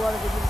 uguale che viene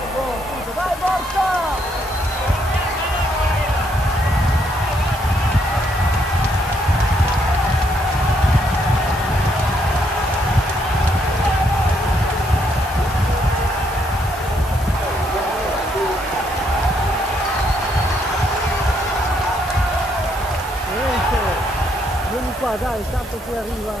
有意外。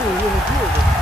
Ой, ой, ой, ой.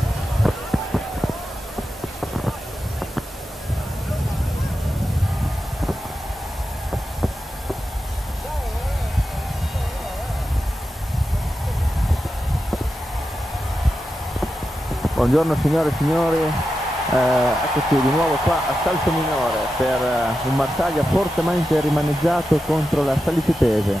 Buongiorno signore e signori, eh, eccoci di nuovo qua a Salto Minore per eh, un Marsaglia fortemente rimaneggiato contro la Salicitese.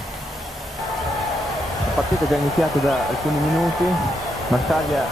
La partita è già iniziata da alcuni minuti, Marsaglia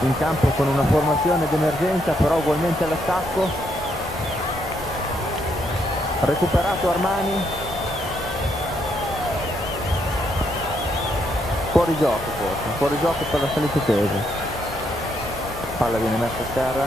in campo con una formazione d'emergenza però ugualmente all'attacco. Recuperato Armani. Fuori gioco forse, fuori gioco per la Salicitese palla viene messa a terra.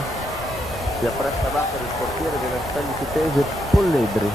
Si appresta a battere il portiere della Stagli Titese Polledri.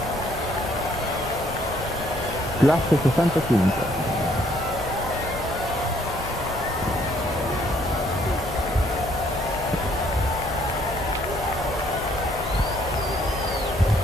Classe 65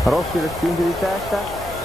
Rossi respinge di testa.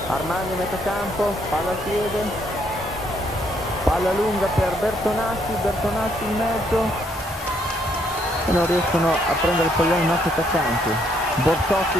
Armani a metà campo palla al piede. Palla lunga per Bertonacci, Bertonacci in mezzo e non riescono a prendere il pallone i nostri attaccanti. Borsotti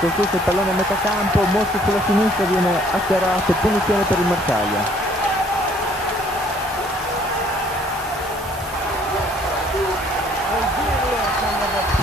colpisce il pallone a metà campo, Mossi sulla sinistra viene atterrato, punizione per il Marsaglia.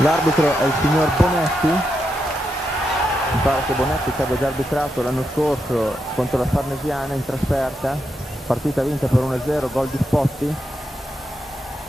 L'arbitro è il signor Bonetti, mi pare che Bonetti ci abbia già arbitrato l'anno scorso contro la Farnesiana in trasferta, partita vinta per 1-0, gol di Spotti.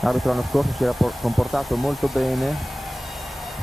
L'arbitro l'anno scorso si era comportato molto bene,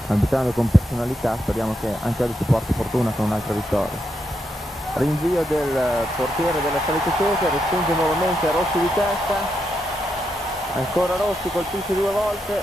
arbitrando con personalità, speriamo che anche oggi ci porti fortuna con un'altra vittoria. Rinvio del portiere della Salicetese, respinge nuovamente Rossi di testa, ancora Rossi colpisce due volte,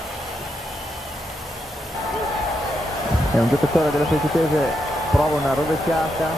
e un giocatore della Salicetese prova una rovesciata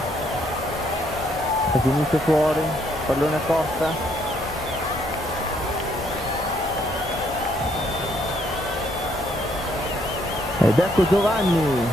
e finisce fuori, pallone a costa. Ed ecco Giovanni,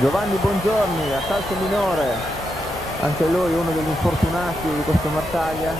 Giovanni Buongiorni a calcio minore, anche lui uno degli infortunati di questo Martaglia.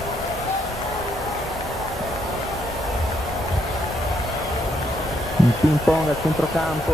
Un ping pong al centrocampo,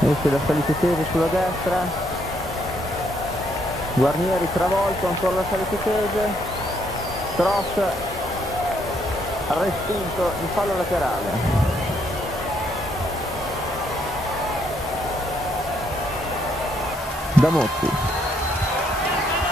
esce da Salitetese sulla destra. Guarnieri travolto ancora la Salitetese cross. Respinto in fallo laterale Damotti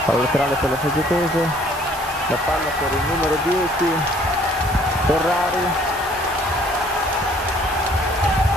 fallo laterale per la Sagetese la palla per il numero 10 Ferrari.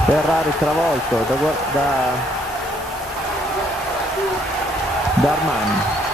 Ferrari travolto da, da, da Armani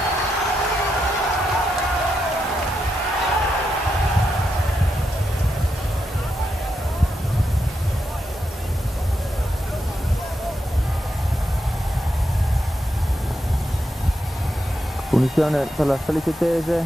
punizione per la Salicetese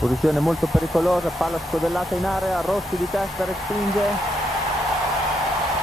posizione molto pericolosa palla scodellata in area Rossi di testa respinge.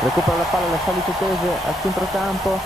Recupera la palla la salita tese al centrocampo.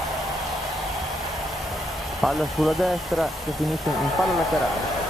Palla sulla destra che finisce in palla laterale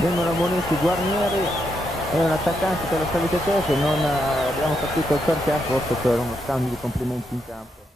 vengono ammoniti Guarnieri e un attaccante per la salita tese non abbiamo capito il perché forse per uno scambio di complimenti in campo